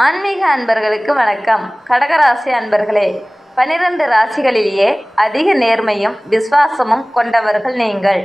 ஆன்மீக அன்பர்களுக்கு வணக்கம். கடகராசி அன்பர்களே பனிரெண்டு ராசிகளிலேயே அதிக நேர்மையும் விசுவாசமும் கொண்டவர்கள் நீங்கள்.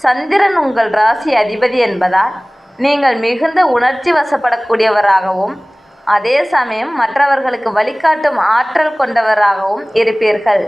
சந்திரன் உங்கள் ராசி அதிபதி என்பதால் நீங்கள் மிகுந்த உணர்ச்சி வசப்படக்கூடியவராகவும் அதே சமயம் மற்றவர்களுக்கு வழிகாட்டும் ஆற்றல் கொண்டவராகவும் இருப்பீர்கள்.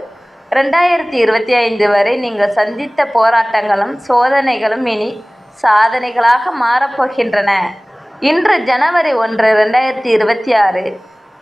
ரெண்டாயிரத்தி இருபத்தி ஐந்து வரை நீங்கள் சந்தித்த போராட்டங்களும் சோதனைகளும் இனி சாதனைகளாக மாறப்போகின்றன இன்று ஜனவரி ஒன்று ரெண்டாயிரத்தி இருபத்தி ஆறு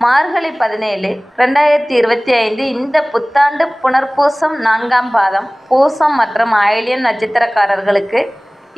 மார்கழி பதினேழு ரெண்டாயிரத்தி இருபத்தி ஐந்து இந்த புத்தாண்டு புனர்பூசம் நான்காம் பாதம் பூசம் மற்றும் ஆயிலியன் நட்சத்திரக்காரர்களுக்கு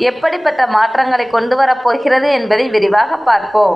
எப்படிப்பட்ட மாற்றங்களை கொண்டு வரப்போகிறது என்பதை விரிவாக பார்ப்போம்.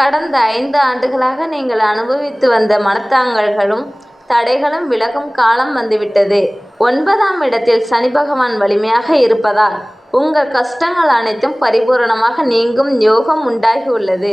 கடந்த ஐந்து ஆண்டுகளாக நீங்கள் அனுபவித்து வந்த மனத்தாங்கல்களும் தடைகளும் விலகும் காலம் வந்துவிட்டது. ஒன்பதாம் இடத்தில் சனி பகவான் வலிமையாக இருப்பதால் உங்கள் கஷ்டங்கள் அனைத்தும் பரிபூரணமாக நீங்கும் யோகம் உண்டாகியுள்ளது.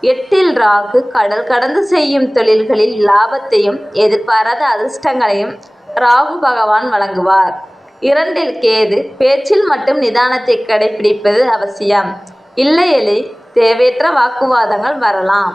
எட்டில் ராகு கடல் கடந்து செய்யும் தொழில்களில் லாபத்தையும் எதிர்பாராத அதிர்ஷ்டங்களையும் ராகு பகவான் வழங்குவார். இரண்டில் கேது பேச்சில் மட்டும் நிதானத்தை கடைபிடிப்பது அவசியம். இல்லையெனில் தேவையற்ற வாக்குவாதங்கள் வரலாம்.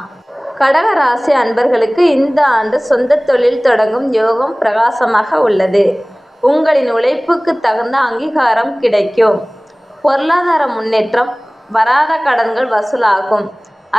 கடக ராசி அன்பர்களுக்கு இந்த ஆண்டு சொந்த தொழில் தொடங்கும் யோகம் பிரகாசமாக உள்ளது. உங்களின் உழைப்புக்கு தகுந்த அங்கீகாரம் கிடைக்கும். பொருளாதார முன்னேற்றம் வராத கடன்கள் வசூலாகும்.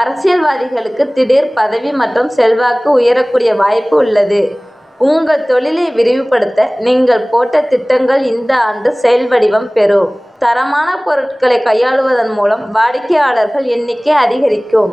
அரசியல்வாதிகளுக்கு திடீர் பதவி மற்றும் செல்வாக்கு உயரக்கூடிய வாய்ப்பு உள்ளது. உங்கள் தொழிலை விரிவுபடுத்த நீங்கள் போட்ட திட்டங்கள் இந்த ஆண்டு செயல் வடிவம் பெறும். தரமான பொருட்களை கையாளுவதன் மூலம் வாடிக்கையாளர்கள் எண்ணிக்கை அதிகரிக்கும்.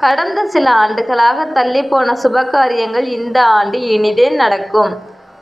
கடந்த சில ஆண்டுகளாக தள்ளிப்போன சுபகாரியங்கள் இந்த ஆண்டு இனிதே நடக்கும்.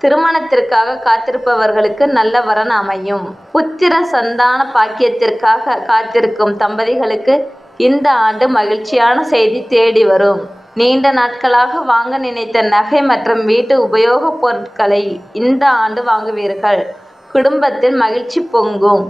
திருமணத்திற்காக காத்திருப்பவர்களுக்கு நல்ல வரன் அமையும். புத்திர சந்தான பாக்கியத்திற்காக காத்திருக்கும் தம்பதிகளுக்கு இந்த ஆண்டு மகிழ்ச்சியான செய்தி தேடி வரும். நீண்ட நாட்களாக வாங்க நினைத்த நகை மற்றும் வீட்டு உபயோகப் பொருட்களை இந்த ஆண்டு வாங்குவீர்கள். குடும்பத்தில் மகிழ்ச்சி பொங்கும்.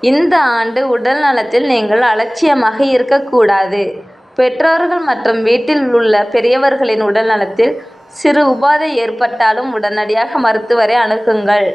இந்த ஆண்டு உடல் நலத்தில் நீங்கள் அலட்சியமாக இருக்கக்கூடாது. பெற்றோர்கள் மற்றும் வீட்டில் உள்ள பெரியவர்களின் உடல் நலத்தில் சிறு உபாதை ஏற்பட்டாலும் உடனடியாக மருத்துவரை அணுகுங்கள்.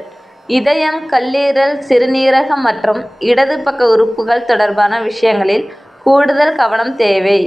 இதயம் கல்லீரல் சிறுநீரகம் மற்றும் இடது பக்க உறுப்புகள் தொடர்பான விஷயங்களில் கூடுதல் கவனம் தேவை.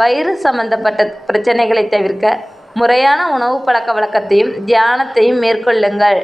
வயிறு சம்பந்தப்பட்ட பிரச்சனைகளை தவிர்க்க முறையான உணவு பழக்க வழக்கத்தையும் தியானத்தையும் மேற்கொள்ளுங்கள்.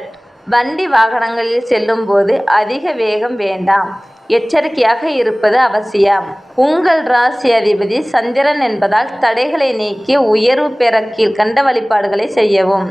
வண்டி வாகனங்களில் செல்லும்போது அதிக வேகம் வேண்டாம். எச்சரிக்கையாக இருப்பது அவசியம். உங்கள் ராசி அதிபதி சந்திரன் என்பதால் தடைகளை நீக்கி உயர்வு பெற கீழ்கண்ட வழிபாடுகளை செய்யவும்.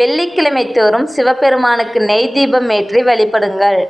வெள்ளிக்கிழமை தோறும் சிவபெருமானுக்கு நெய் தீபம் ஏற்றி வழிபடுங்கள்.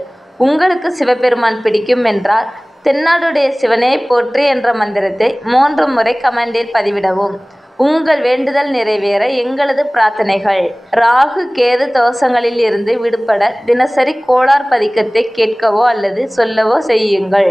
உங்களுக்கு சிவபெருமான் பிடிக்கும் என்றால் தென்னாடுடைய சிவனை போற்றி என்ற மந்திரத்தை மூன்று முறை கமெண்டில் பதிவிடவும். உங்கள் வேண்டுதல் நிறைவேற எங்களது பிரார்த்தனைகள். ராகு கேது தோஷங்களில் இருந்து விடுபட தினசரி கோளார் பதிக்கத்தை கேட்கவோ அல்லது சொல்லவோ செய்யுங்கள்.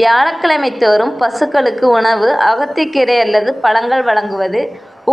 வியாழக்கிழமை தோறும் பசுக்களுக்கு உணவு அகத்திக்கீரை அல்லது பழங்கள் வழங்குவது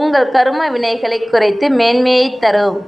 உங்கள் கரும வினைகளை குறைத்து மேன்மையை தரும்.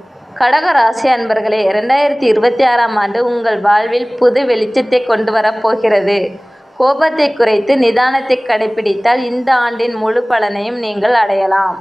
கடக ராசி அன்பர்களே ரெண்டாயிரத்தி இருபத்தி ஆறாம் ஆண்டு உங்கள் வாழ்வில் புது வெளிச்சத்தை கொண்டு வரப் போகிறது. கோபத்தை குறைத்து நிதானத்தை கடைபிடித்தால் இந்த ஆண்டின் முழு பலனையும் நீங்கள் அடையலாம்.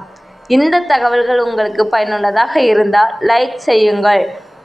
இந்த தகவல்கள் உங்களுக்கு பயனுள்ளதாக இருந்தால் லைக் செய்யுங்கள்.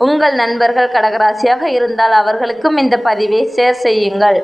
உங்கள் நண்பர்கள் கடகராசியாக இருந்தால் அவர்களுக்கும் இந்த பதிவை ஷேர் செய்யுங்கள்.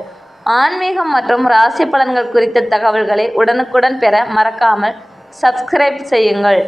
ஆன்மீகம் மற்றும் ராசி பலன்கள் குறித்த தகவல்களை உடனுக்குடன் பெற மறக்காமல் சப்ஸ்கிரைப் செய்யுங்கள்.